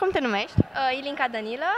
Cum te numești? Uh, Ilinca Danilă,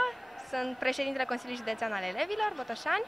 sunt președintele Consiliului Județean al Elevilor, Botoșani.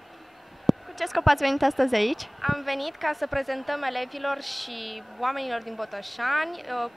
Cu ce scop ați venit astăzi aici? Am venit ca să prezentăm elevilor și oamenilor din Botoșani uh,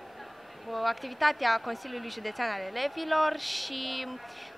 activitatea Consiliului Județean al Elevilor și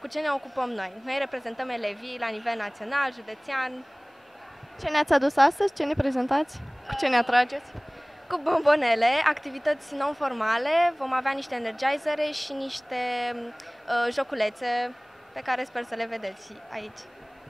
cu ce ne ocupăm noi. Noi reprezentăm elevii la nivel național, județean. Ce ne-ați adus astăzi? Ce ne prezentați? Cu ce ne atrageți? Cu bombonele, activități non-formale, vom avea niște energizere și niște uh, joculețe pe care sper să le vedeți aici.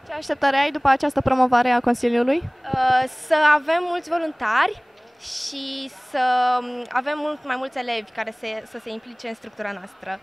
Ce așteptare ai după această promovare a Consiliului? Uh, să avem mulți voluntari și să um, avem mult mai mulți elevi care se, să se implice în structura noastră.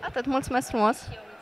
Atât, mulțumesc frumos! Și eu